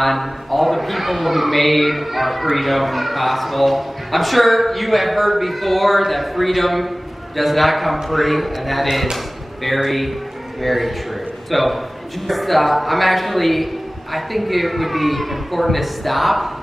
on all the people who made our freedom possible. I'm sure you have heard before that freedom does not come free, and that is very, very true. So, just, uh, I'm actually, I think it would be important to stop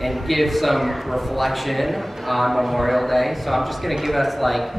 and give some reflection on Memorial Day. So I'm just going to give us like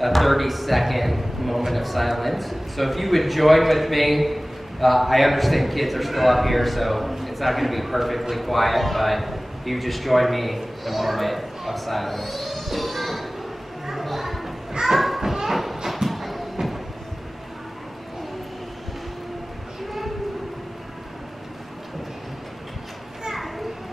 a 30 second moment of silence. So if you would join with me, uh, I understand kids are still up here, so it's not going to be perfectly quiet, but you just join me in a moment of silence.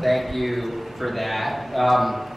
Thank you for that. Um,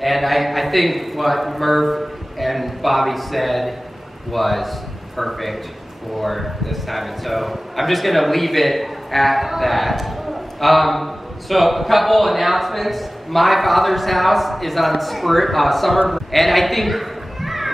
and I, I think what Murph and Bobby said was perfect for this time. And so I'm just going to leave it at that. Um, so a couple announcements. My father's house is on Spur, uh, Summer, and I think,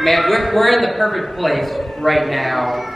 man, we're, we're in the perfect place right now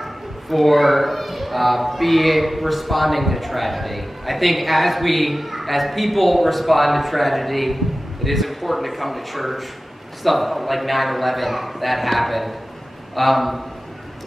for uh, be responding to tragedy. I think as we, as people respond to tragedy, it is important to come to church. Stuff like 9/11 that happened. Um,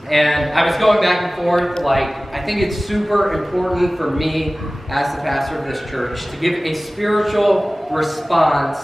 and I was going back and forth, like, I think it's super important for me as the pastor of this church to give a spiritual response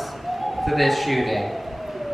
to this shooting.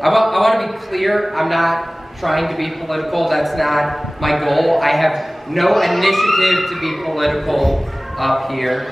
I want, I want to be clear, I'm not trying to be political. That's not my goal. I have no initiative to be political up here.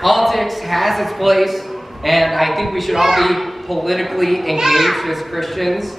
Politics has its place, and I think we should all be politically engaged as Christians,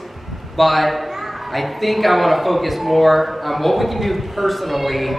but I think I want to focus more on what we can do personally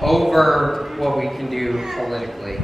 over what we can do politically.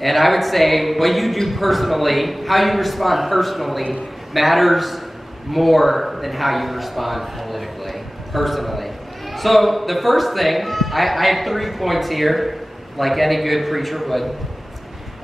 And I would say what you do personally, how you respond personally, matters more than how you respond politically, personally. So the first thing, I, I have three points here, like any good preacher would.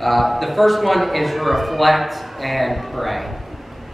Uh, the first one is reflect and pray.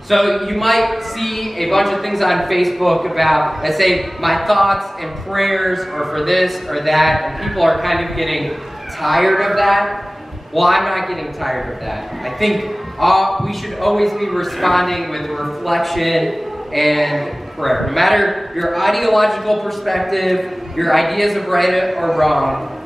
So you might see a bunch of things on Facebook about, I say, my thoughts and prayers are for this or that, and people are kind of getting tired of that. Well, I'm not getting tired of that. I think uh, we should always be responding with reflection and prayer. No matter your ideological perspective, your ideas of right or wrong,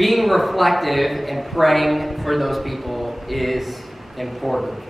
being reflective and praying for those people is important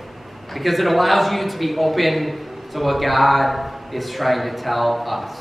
because it allows you to be open to what God is trying to tell us.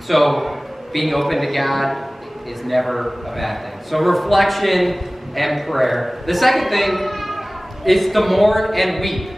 So, being open to God is never a bad thing. So, reflection and prayer. The second thing is to mourn and weep.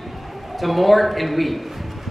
To mourn and weep.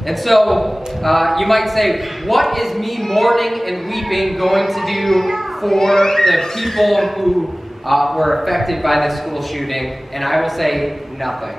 And so, uh, you might say, what is me mourning and weeping going to do for the people who uh, were affected by the school shooting? And I will say, nothing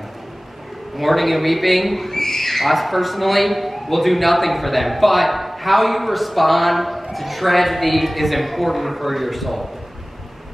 mourning and weeping, us personally, will do nothing for them. But how you respond to tragedy is important for your soul.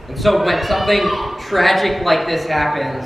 And so when something tragic like this happens,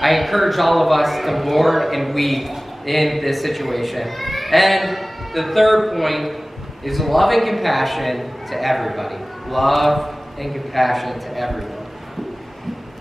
I encourage all of us to mourn and weep in this situation. And the third point is love and compassion to everybody. Love and compassion to everyone.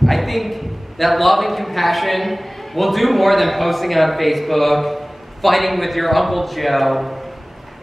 I think that love and compassion will do more than posting on Facebook, fighting with your Uncle Joe,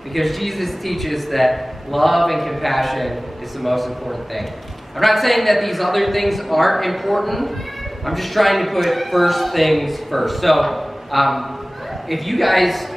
because Jesus teaches that love and compassion is the most important thing. I'm not saying that these other things aren't important. I'm just trying to put first things first. So, um, if you guys,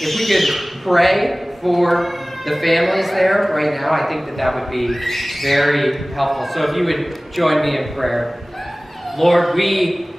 if we could pray for the families there right now, I think that that would be very helpful. So, if you would join me in prayer. Lord, we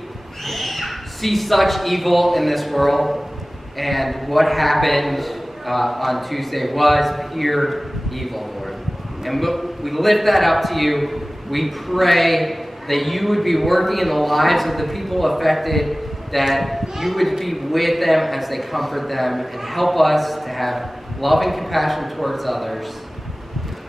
see such evil in this world, and what happened uh, on Tuesday was pure evil, Lord. And we lift that up to you. We pray that you would be working in the lives of the people affected, that you would be with them as they comfort them, and help us to have love and compassion towards others.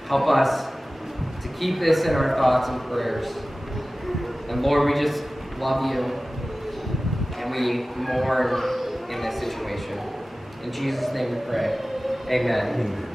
Help us to keep this in our thoughts and prayers. And Lord, we just love you and we mourn in this situation. In Jesus' name we pray. Amen.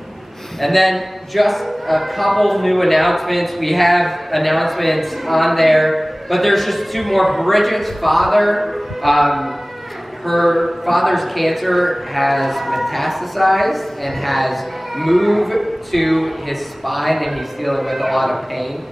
And then just a couple new announcements. We have announcements on there, but there's just two more. Bridget's father, um, her father's cancer has metastasized and has moved to his spine, and he's dealing with a lot of pain.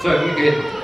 So if you could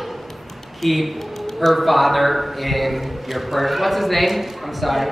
keep her father in your prayers. What's his name? I'm sorry.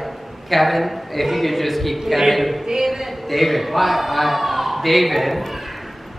Kevin, if you could just keep Kevin. David. David. Why? I, David.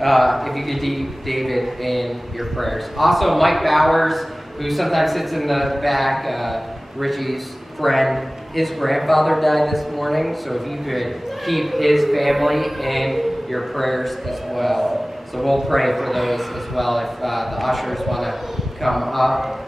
Uh, if you could keep David in your prayers. Also, Mike Bowers, who sometimes sits in the back, uh, Richie's friend, his grandfather died this morning, so if you could keep his family in your prayers as well. So we'll pray for those as well. If uh, the ushers want to come up,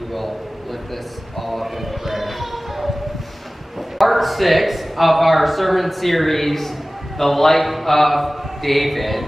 we will lift this all up in prayer. Part six of our sermon series, The Life of David.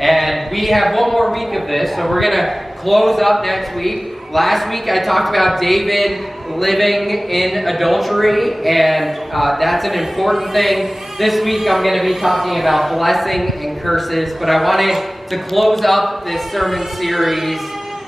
And we have one more week of this, so we're going to close up next week. Last week I talked about David living in adultery, and uh, that's an important thing. This week I'm going to be talking about blessing and curses, but I wanted to close up this sermon series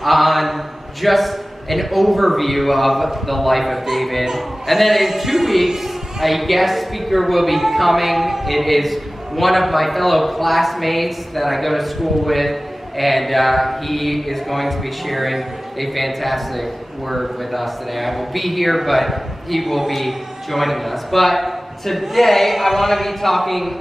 on just an overview of the life of David. And then in two weeks, a guest speaker will be coming. It is one of my fellow classmates that I go to school with, and uh, he is going to be sharing a fantastic word with us today. I will be here, but he will be joining us. But today, I want to be talking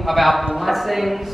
about blessings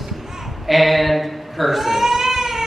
and curses.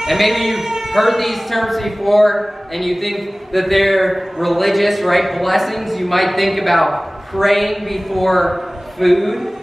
And maybe you've heard these terms before and you think that they're religious, right? Blessings, you might think about praying before food.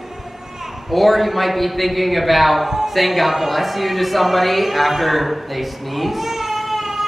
Or you might be thinking about saying God bless you to somebody after they sneeze.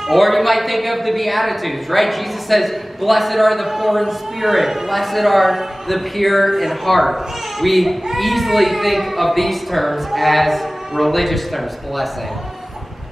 Or you might think of the Beatitudes, right? Jesus says, Blessed are the poor in spirit, blessed are the pure in heart. We easily think of these terms as religious terms, blessing.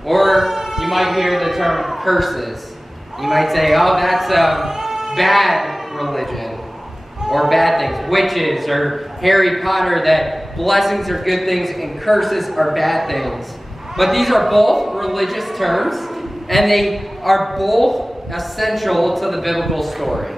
Or you might hear the term curses. You might say, oh, that's a bad religion. Or bad things. Witches or Harry Potter, that blessings are good things and curses are bad things. But these are both religious terms, and they are both essential to the biblical story.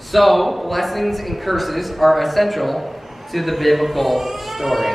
So, blessings and curses are essential to the biblical story.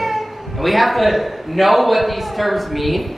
And we have to know what these terms mean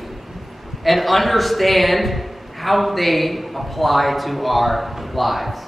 and understand how they apply to our lives.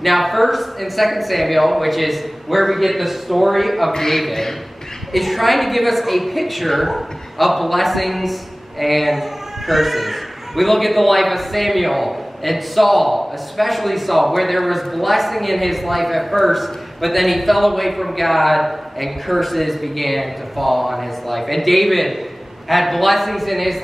Now, first in 2 Samuel, which is where we get the story of David, is trying to give us a picture of blessings and curses. We look at the life of Samuel and Saul, especially Saul, where there was blessing in his life at first, but then he fell away from God and curses began to fall on his life. And David had blessings in his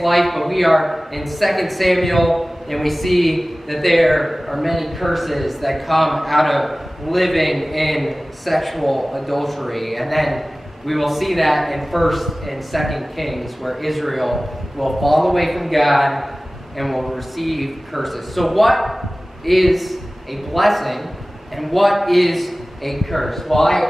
life, but we are in 2 Samuel and we see that there are many curses that come out of living in sexual adultery. And then we will see that in 1st and 2nd Kings, where Israel will fall away from God and will receive curses. So, what is a blessing and what is a curse? Well, I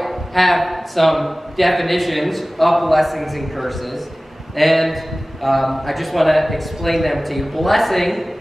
have some definitions of blessings and curses. And um, I just want to explain them to you. Blessing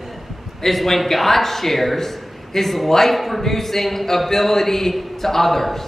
is when God shares his life producing ability to others.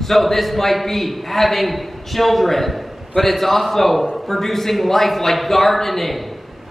So this might be having children, but it's also producing life like gardening,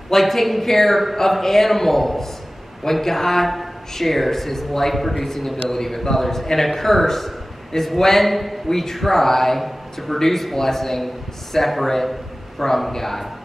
like taking care of animals. When God shares his life producing ability with others. And a curse is when we try to produce blessing separate from God.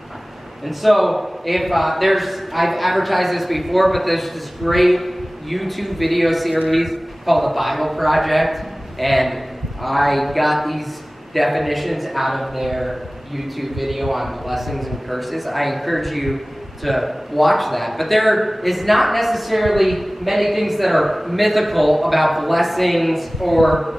And so, if uh, there's, I've advertised this before, but there's this great YouTube video series called The Bible Project, and I got these definitions out of their YouTube video on blessings and curses. I encourage you to watch that. But there is not necessarily many things that are mythical about blessings or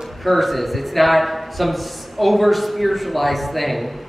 curses. It's not some over spiritualized thing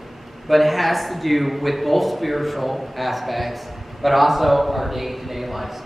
but it has to do with both spiritual aspects, but also our day-to-day lives.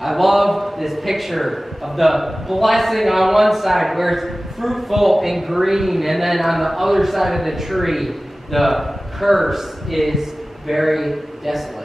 I love this picture of the blessing on one side where it's fruitful and green, and then on the other side of the tree, the curse is very desolate.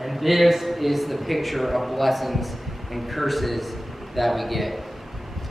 And this is the picture of blessings and curses that we get.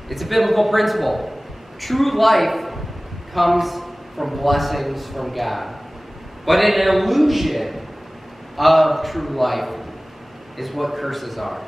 It's a biblical principle. True life comes from blessings from God. But an illusion of true life is what curses are.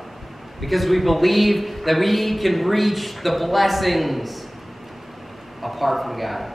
Because we believe that we can reach the blessings apart from God.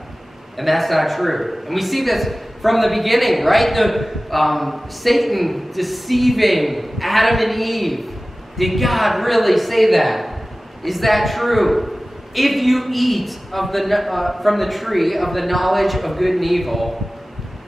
And that's not true. And we see this from the beginning, right? The um, Satan deceiving Adam and Eve. Did God really say that? Is that true? If you eat of the, uh, from the tree of the knowledge of good and evil,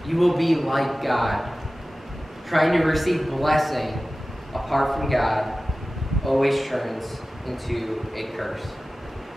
you will be like God, trying to receive blessing apart from God always turns into a curse.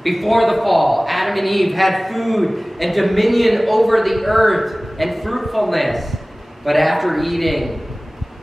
Before the fall, Adam and Eve had food and dominion over the earth and fruitfulness. But after eating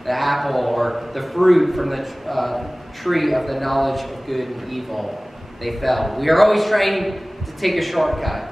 the apple or the fruit from the uh, tree of the knowledge of good and evil, they fell. We are always trying to take a shortcut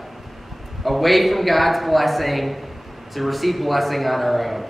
away from God's blessing to receive blessing on our own.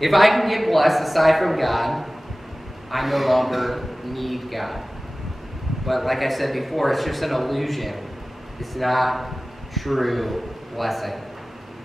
If I can get blessed aside from God, I no longer need God. But like I said before, it's just an illusion. It's not true blessing.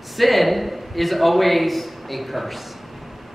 Sin is always a curse.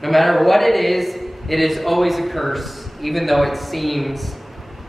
No matter what it is, it is always a curse, even though it seems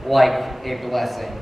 like a blessing.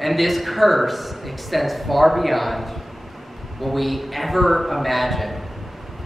And this curse extends far beyond what we ever imagine.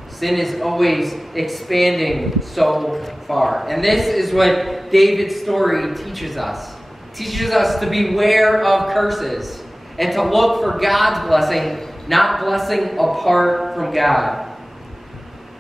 Sin is always expanding so far. And this is what David's story teaches us. It teaches us to beware of curses and to look for God's blessing, not blessing apart from God.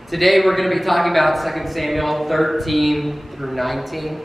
Today we're going to be talking about 2 Samuel 13 through 19.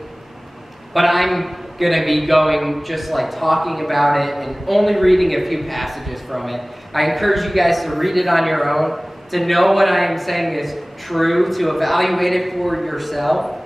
But I'm going to be going just like talking about it and only reading a few passages from it. I encourage you guys to read it on your own, to know what I am saying is true, to evaluate it for yourself,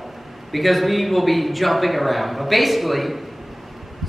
because we will be jumping around. But basically,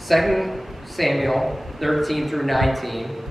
2 Samuel 13 through 19,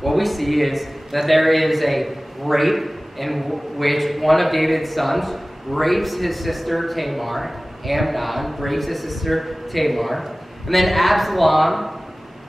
what we see is that there is a rape in which one of David's sons rapes his sister Tamar Amnon rapes his sister Tamar. And then Absalom,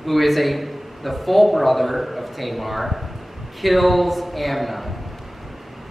who is a the full brother of Tamar, kills Amnon.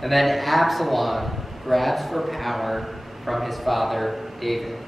And then Absalom grabs for power from his father David.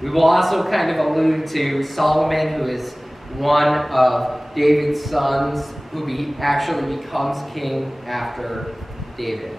We will also kind of allude to Solomon, who is one of David's sons, who be, actually becomes king after David.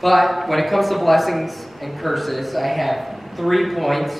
But when it comes to blessings and curses, I have three points.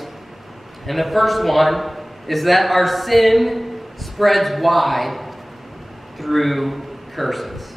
And the first one is that our sin spreads wide through curses.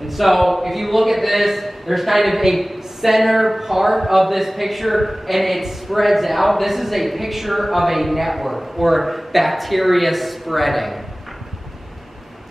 And so if you look at this, there's kind of a center part of this picture and it spreads out. This is a picture of a network or bacteria spreading.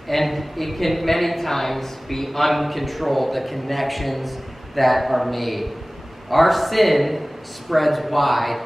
And it can many times be uncontrolled, the connections that are made. Our sin spreads wide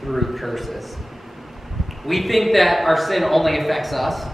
through curses. We think that our sin only affects us.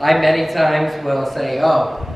I many times will say, oh,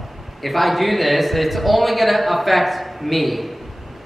if I do this, it's only going to affect me.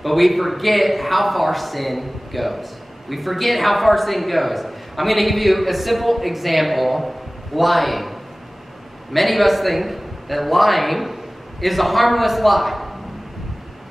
But we forget how far sin goes. We forget how far sin goes. I'm going to give you a simple example lying. Many of us think that lying is a harmless lie.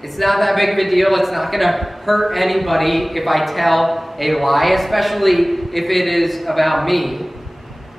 It's not that big of a deal. It's not going to hurt anybody if I tell a lie, especially if it is about me.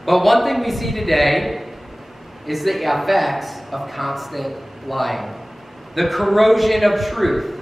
But one thing we see today is the effects of constant lying. The corrosion of truth.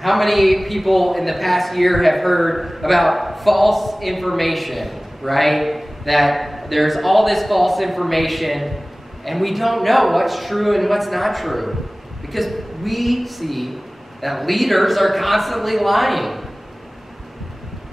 How many people in the past year have heard about false information, right? That there's all this false information and we don't know what's true and what's not true. Because we see that leaders are constantly lying.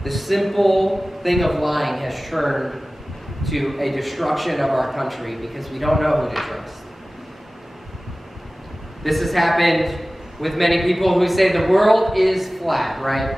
The simple thing of lying has turned to a destruction of our country because we don't know who to trust. This has happened with many people who say the world is flat, right?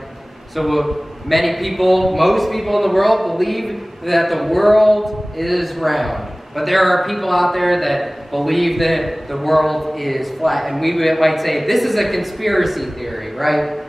So Many people, most people in the world, believe that the world is round. But there are people out there that believe that the world is flat. And we might say, this is a conspiracy theory, right?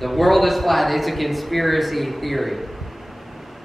The world is flat. It's a conspiracy theory.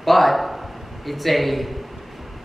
But it's a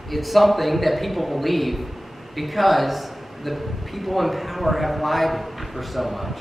it's something that people believe because the people in power have lied for so much,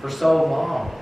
for so long.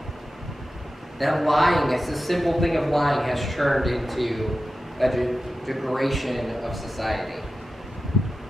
That lying, it's a simple thing of lying, has turned into a de degradation of society.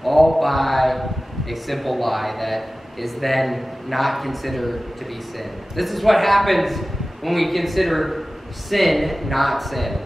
All by a simple lie that is then not considered to be sin. This is what happens when we consider sin not sin.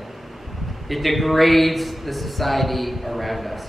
It degrades the society around us.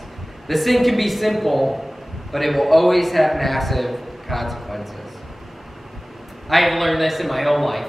The sin can be simple, but it will always have massive consequences. I have learned this in my own life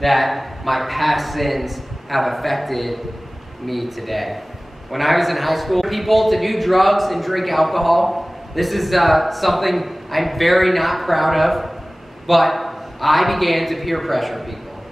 that my past sins have affected me today. When I was in high school, people to do drugs and drink alcohol. This is uh, something I'm very not proud of, but I began to peer pressure people.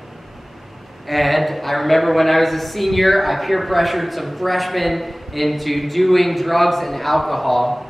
And I remember when I was a senior, I peer pressured some freshmen into doing drugs and alcohol.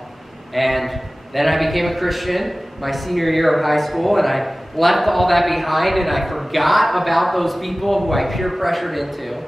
And then I became a Christian my senior year of high school, and I left all that behind and I forgot about those people who I peer pressured into.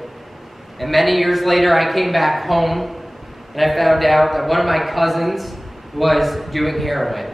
And many years later, I came back home and I found out that one of my cousins was doing heroin.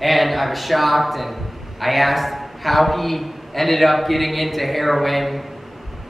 And I was shocked and I asked how he ended up getting into heroin.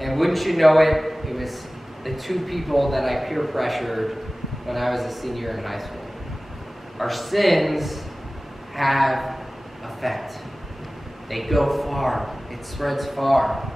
And wouldn't you know it, it was the two people that I peer pressured when I was a senior in high school. Our sins have effect. They go far. It spreads far.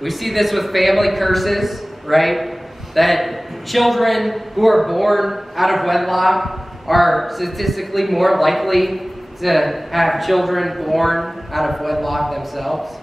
We see this with family curses, right? That children who are born out of wedlock are statistically more likely to have children born out of wedlock themselves.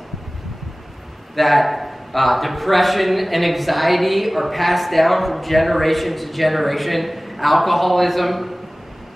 That uh, depression and anxiety are passed down from generation to generation. Alcoholism,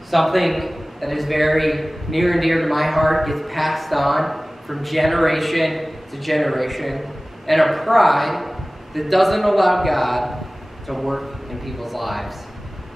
something that is very near and dear to my heart, gets passed on from generation to generation. And a pride that doesn't allow God to work in people's lives,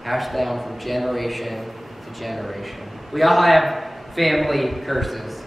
passed down from generation to generation. We all have family curses.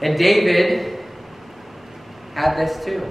And David had this too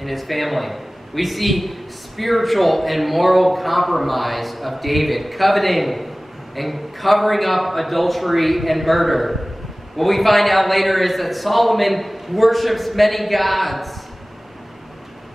in his family. We see spiritual and moral compromise of David, coveting and covering up adultery and murder. What we find out later is that Solomon worships many gods.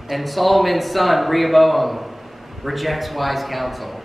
And Solomon's son, Rehoboam, rejects wise counsel.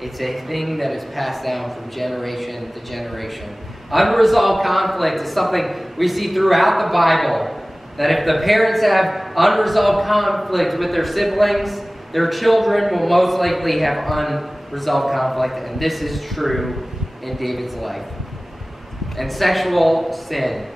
It's a thing that is passed down from generation to generation. Unresolved conflict is something we see throughout the Bible. That if the parents have unresolved conflict with their siblings, their children will most likely have unresolved conflict. And this is true in David's life. And sexual sin.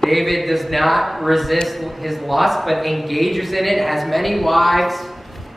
David does not resist his lust, but engages in it, has many wives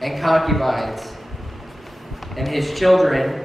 and concubines and his children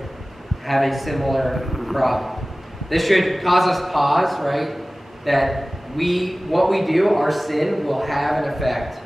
have a similar problem. This should cause us pause, right? That we, what we do, our sin will have an effect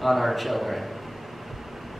on our children.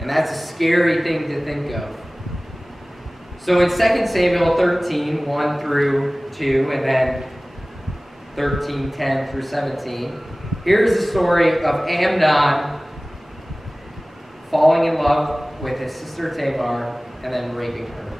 And that's a scary thing to think of. So in 2 Samuel 13, 1 through 2, and then 13, 10 through 17, here's the story of Amnon falling in love with his sister Tamar and then raping her.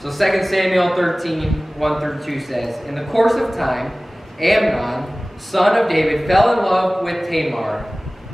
So 2 Samuel 13, 1 through 2 says, In the course of time, Amnon, son of David, fell in love with Tamar,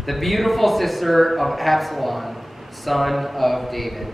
the beautiful sister of Absalom, son of David.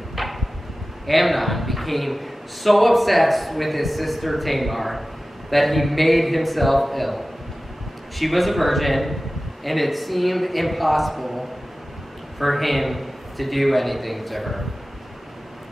Amnon became so obsessed with his sister Tamar that he made himself ill. She was a virgin, and it seemed impossible for him to do anything to her.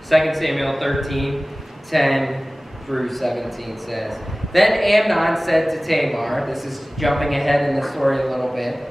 2 Samuel 13, 10 through 17 says, Then Amnon said to Tamar, this is jumping ahead in the story a little bit,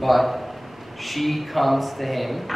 but she comes to him,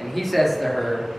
and he says to her,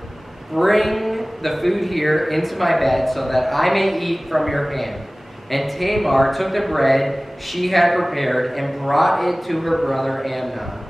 Bring the food here into my bed so that I may eat from your hand. And Tamar took the bread she had prepared and brought it to her brother Amnon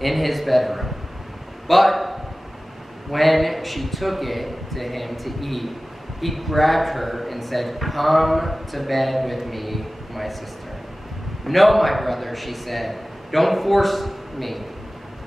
in his bedroom. But when she took it to him to eat, he grabbed her and said, Come to bed with me, my sister. No, my brother, she said, don't force me.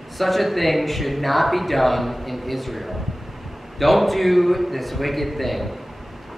Such a thing should not be done in Israel. Don't do this wicked thing.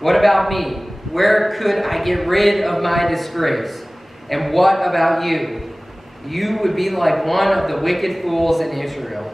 What about me? Where could I get rid of my disgrace? And what about you? You would be like one of the wicked fools in Israel.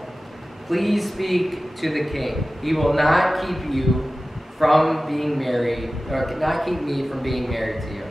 Please speak to the king. He will not keep you from being married, or not keep me from being married to you.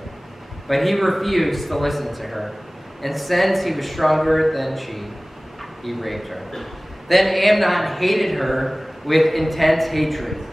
But he refused to listen to her. And since he was stronger than she, he raped her. Then Amnon hated her with intense hatred.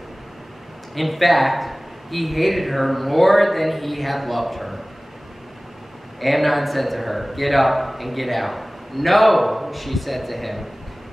In fact, he hated her more than he had loved her. Amnon said to her, Get up and get out. No, she said to him,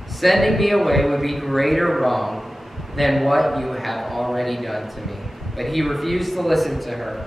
Sending me away would be greater wrong than what you have already done to me. But he refused to listen to her.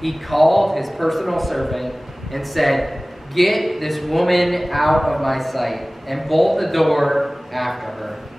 He called his personal servant and said, Get this woman out of my sight and bolt the door after her.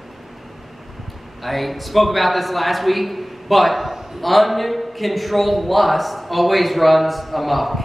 I spoke about this last week, but uncontrolled lust always runs amok.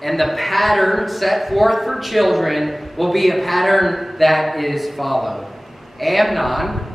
And the pattern set forth for children will be a pattern that is followed. Amnon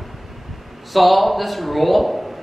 saw this rule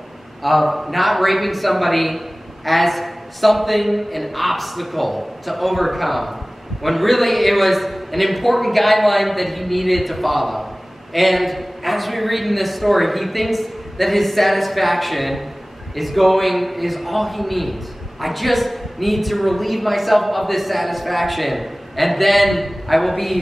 of not raping somebody as something, an obstacle to overcome, when really it was an important guideline that he needed to follow. And as we read in this story, he thinks that his satisfaction is going, is all he needs. I just need to relieve myself of this satisfaction, and then I will be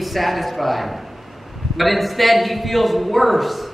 satisfied. But instead, he feels worse.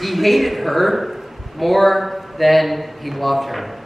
He hated her more than he loved her.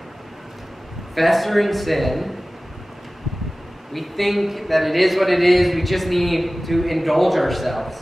Festering sin, we think that it is what it is, we just need to indulge ourselves.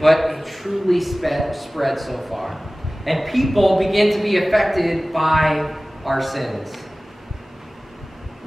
But it truly spread, spread so far. And people begin to be affected by our sins.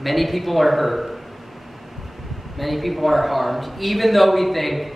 Many people are hurt. Many people are harmed, even though we think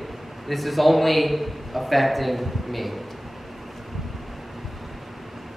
this is only affecting me.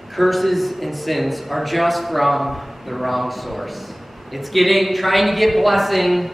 Curses and sins are just from the wrong source. It's getting trying to get blessing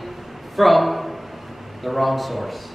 from the wrong source.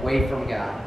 Away from God.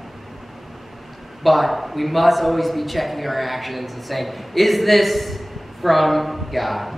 But we must always be checking our actions and saying, is this from God?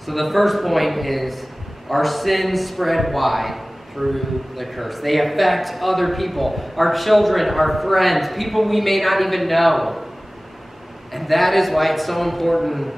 So the first point is our sins spread wide through the curse. They affect other people, our children, our friends, people we may not even know. And that is why it's so important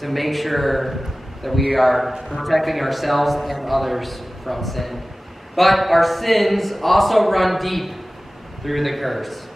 to make sure that we are protecting ourselves and others from sin. But our sins also run deep through the curse.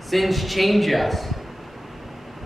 Sins change us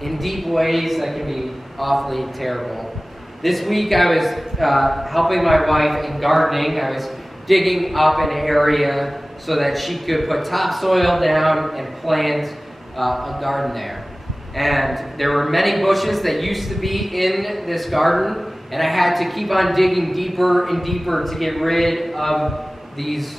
in deep ways that can be awfully terrible. This week I was uh, helping my wife in gardening. I was digging up an area so that she could put topsoil down and plant uh, a garden there. And there were many bushes that used to be in this garden, and I had to keep on digging deeper and deeper to get rid of these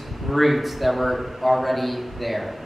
roots that were already there.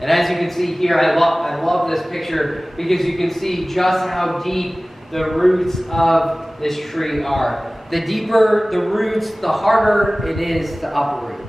And as you can see here, I love, I love this picture because you can see just how deep the roots of this tree are. The deeper the roots, the harder it is to uproot.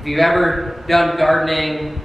If you've ever done gardening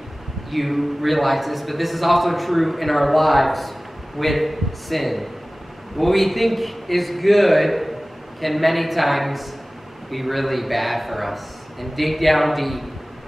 you realize this, but this is also true in our lives with sin. What we think is good can many times be really bad for us and dig down deep.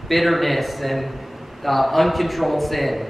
Bitterness and uh, uncontrolled sin.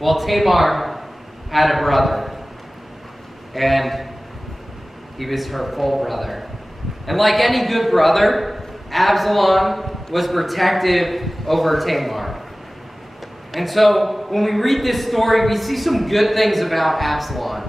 Well, Tamar had a brother, and he was her full brother. And like any good brother, Absalom was protective over Tamar. And so when we read this story, we see some good things about Absalom.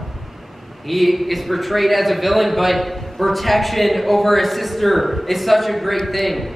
He is portrayed as a villain, but protection over a sister is such a great thing.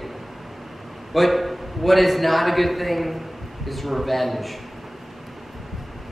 But what is not a good thing is revenge.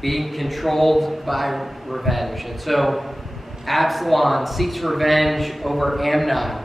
Being controlled by revenge. And so Absalom seeks revenge over Amnon.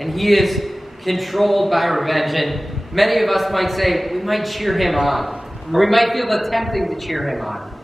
And he is controlled by revenge. And many of us might say we might cheer him on, or we might feel the tempting to cheer him on.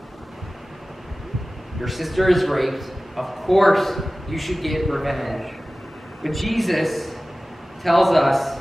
Your sister is raped. Of course, you should get revenge. But Jesus tells us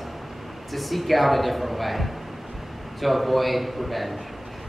to seek out a different way to avoid revenge.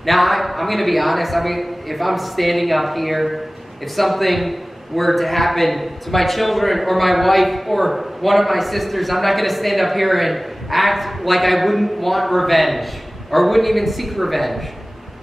Now, I, am going to be honest. I mean, if I'm standing up here, if something were to happen to my children or my wife or one of my sisters, I'm not going to stand up here and act like I wouldn't want revenge or wouldn't even seek revenge.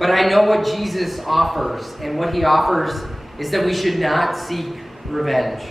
But I know what Jesus offers, and what he offers is that we should not seek revenge.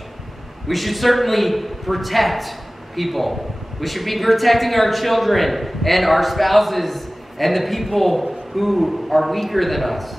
We should certainly protect people. We should be protecting our children and our spouses and the people who are weaker than us.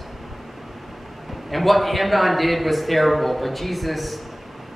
And what Amnon did was terrible, but Jesus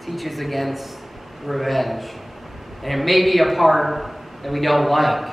teaches against revenge. And it may be a part that we don't like,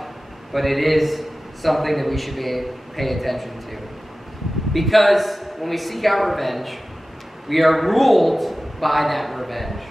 but it is something that we should be, pay attention to. Because when we seek out revenge, we are ruled by that revenge.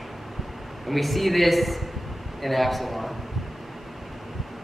And we see this in Absalom.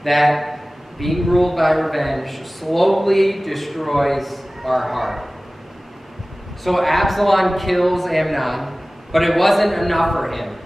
That being ruled by revenge slowly destroys our heart. So Absalom kills Amnon, but it wasn't enough for him.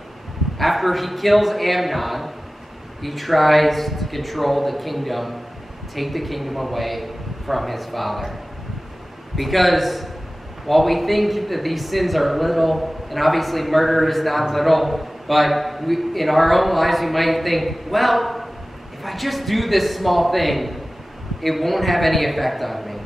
After he kills Amnon, he tries to control the kingdom, take the kingdom away from his father. Because while we think that these sins are little, and obviously murder is not little, but we, in our own lives we might think, well, if I just do this small thing, it won't have any effect on me.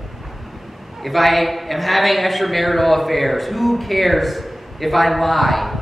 If I am having extramarital affairs, who cares if I lie?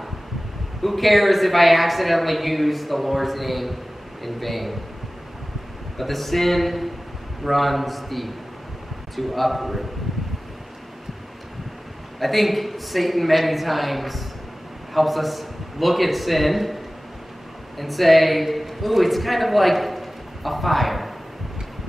Who cares if I accidentally use the Lord's name in vain? But the sin runs deep to uproot. I think Satan many times helps us look at sin and say, ooh, it's kind of like a fire.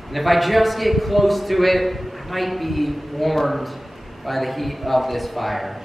And if I just get close to it, I might be warmed by the heat of this fire.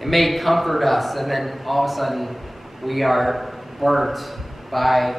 It may comfort us, and then all of a sudden we are burnt by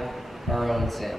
our own sin.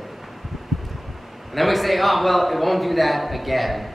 And then we say, oh, well, it won't do that again.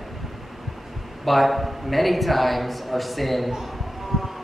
But many times our sin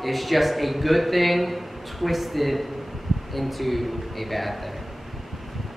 is just a good thing twisted into a bad thing.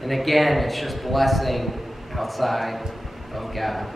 And again, it's just blessing outside of God.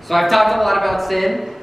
So I've talked a lot about sin.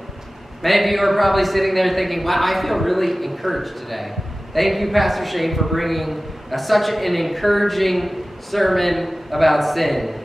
Many of you are probably sitting there thinking, wow, I feel really encouraged today. Thank you, Pastor Shane, for bringing uh, such an encouraging sermon about sin.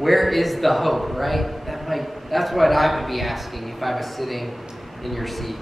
Where is the hope, right? That might that's what I would be asking if I was sitting in your seat.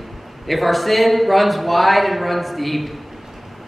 If our sin runs wide and runs deep,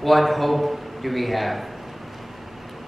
what hope do we have?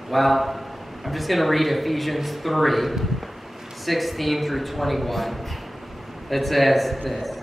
Well, I'm just going to read Ephesians 3 16 through 21. That says this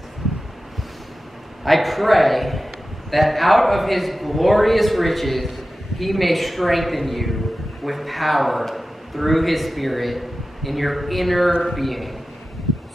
I pray that out of his glorious riches he may strengthen you with power through his Spirit in your inner being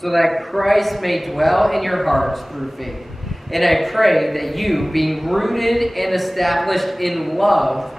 so that Christ may dwell in your hearts through faith. And I pray that you, being rooted and established in love,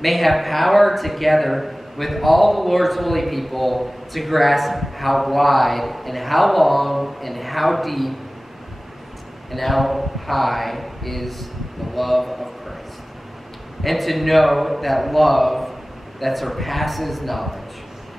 may have power together with all the Lord's holy people to grasp how wide and how long and how deep and how high is the love of Christ. And to know that love that surpasses knowledge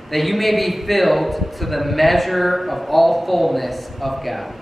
that you may be filled to the measure of all fullness of God.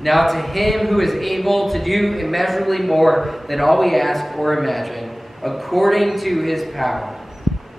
Now to him who is able to do immeasurably more than all we ask or imagine, according to his power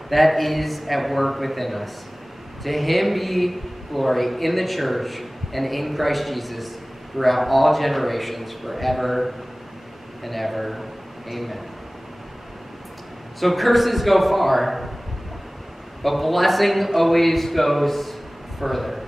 that is at work within us. To him be glory in the church and in Christ Jesus throughout all generations, forever and ever. Amen. So curses go far, but blessing always goes further.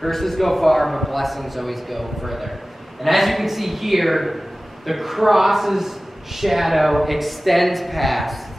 Curses go far, but blessings always go further. And as you can see here, the cross's shadow extends past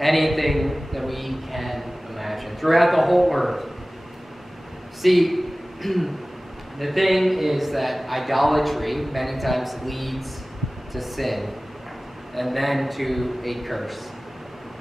anything that we can imagine throughout the whole earth. See, the thing is that idolatry many times leads to sin and then to a curse.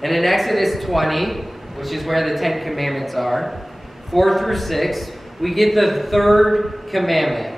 And in Exodus 20, which is where the Ten Commandments are, 4 through 6, we get the third commandment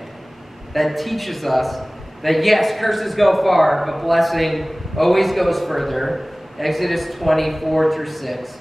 that teaches us that yes, curses go far, but blessing always goes further. Exodus 24 through 6.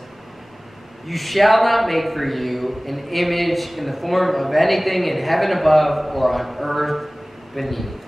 You shall not make for you an image in the form of anything in heaven above or on earth beneath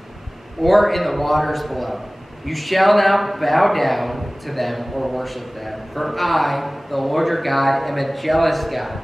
or in the waters below. You shall not bow down to them or worship them. For I, the Lord your God, am a jealous God.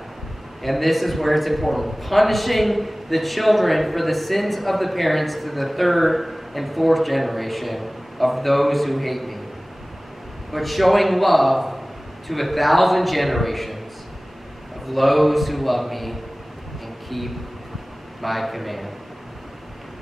And this is where it's important. Punishing the children for the sins of the parents to the third and fourth generation of those who hate me. But showing love to a thousand generations of those who love me and keep my command.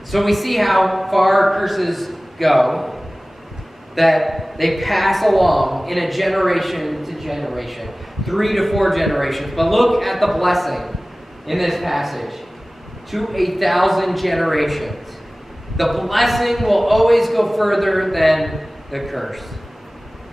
So we see how far curses go, that they pass along in a generation to generation, three to four generations. But look at the blessing in this passage to a thousand generations. The blessing will always go further than the curse.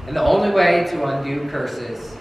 And the only way to undo curses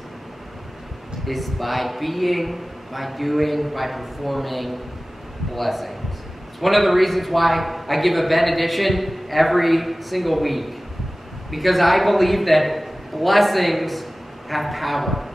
is by being, by doing, by performing blessings. It's one of the reasons why I give a benediction every single week. Because I believe that blessings have power.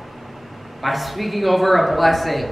By speaking over a blessing,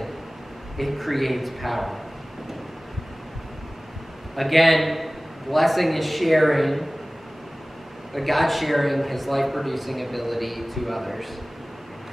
it creates power. Again, blessing is sharing, but God sharing his life producing ability to others.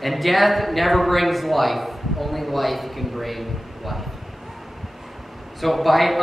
And death never brings life, only life can bring life. So by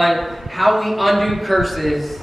how we undo curses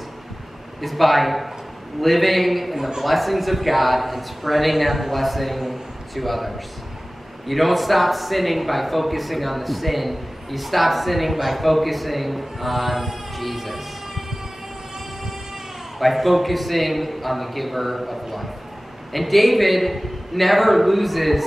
is by living in the blessings of God and spreading that blessing to others. You don't stop sinning by focusing on the sin. You stop sinning by focusing on Jesus. By focusing on the giver of life. And David never loses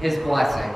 his blessing.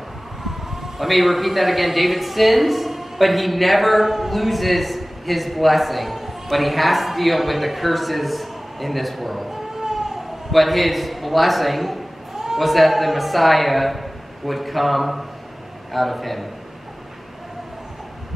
Let me repeat that again. David sins, but he never loses his blessing. But he has to deal with the curses in this world. But his blessing was that the Messiah would come out of him.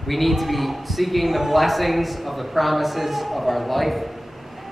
We need to be seeking the blessings of the promises of our life.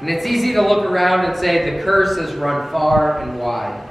And it's easy to look around and say the curse has run far and wide.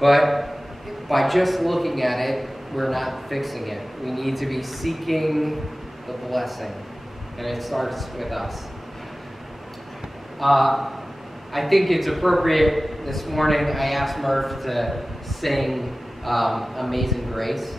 But by just looking at it, we're not fixing it. We need to be seeking the blessing. And it starts with us. Uh, I think it's appropriate this morning. I asked Murph to sing um, Amazing Grace.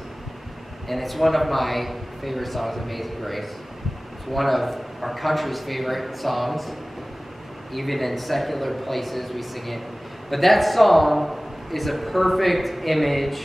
And it's one of my favorite songs, Amazing Grace. It's one of our country's favorite songs. Even in secular places, we sing it. But that song is a perfect image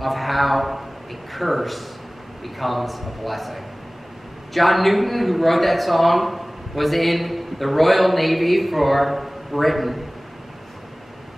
of how a curse becomes a blessing. John Newton, who wrote that song, was in the Royal Navy for Britain.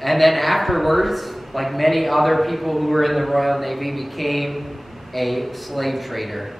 And then afterwards, like many other people who were in the Royal Navy, became a slave trader.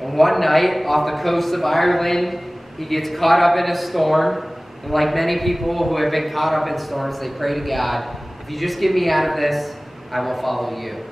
And one night, off the coast of Ireland, he gets caught up in a storm. And like many people who have been caught up in storms, they pray to God, if you just get me out of this, I will follow you.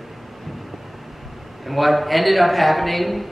And what ended up happening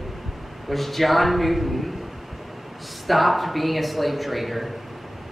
was John Newton stopped being a slave trader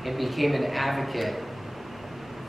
and became an advocate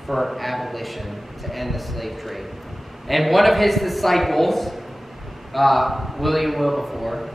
for abolition to end the slave trade. And one of his disciples, uh, William Wilberforce,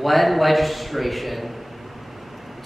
led legislation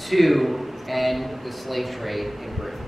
to end the slave trade in Britain,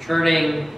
turning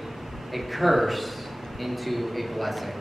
a curse into a blessing.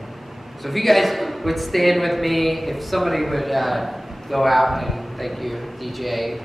So if you guys would stand with me, if somebody would uh, go out and thank you, DJ,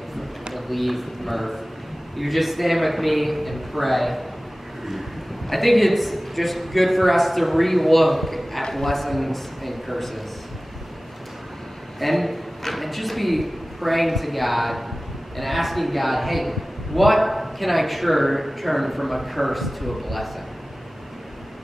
leave Murph. You just stand with me and pray. I think it's just good for us to re-look at blessings and curses. And, and just be praying to God and asking God, hey, what can I turn from a curse to a blessing?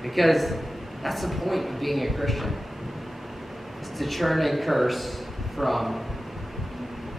Because that's the point of being a Christian. Is to turn a curse from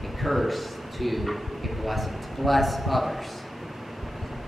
a curse to a blessing, to bless others.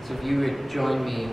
So if you would join me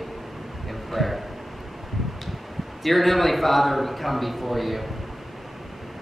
in prayer. Dear Heavenly Father, we come before you.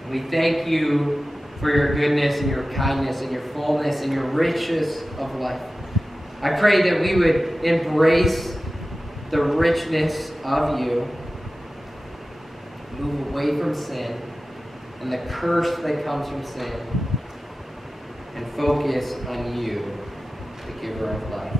We thank you for your goodness and your kindness and your fullness and your riches of life. I pray that we would embrace the richness of you, move away from sin and the curse that comes from sin, and focus on you, the giver of life.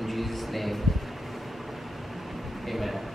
In Jesus' name, amen.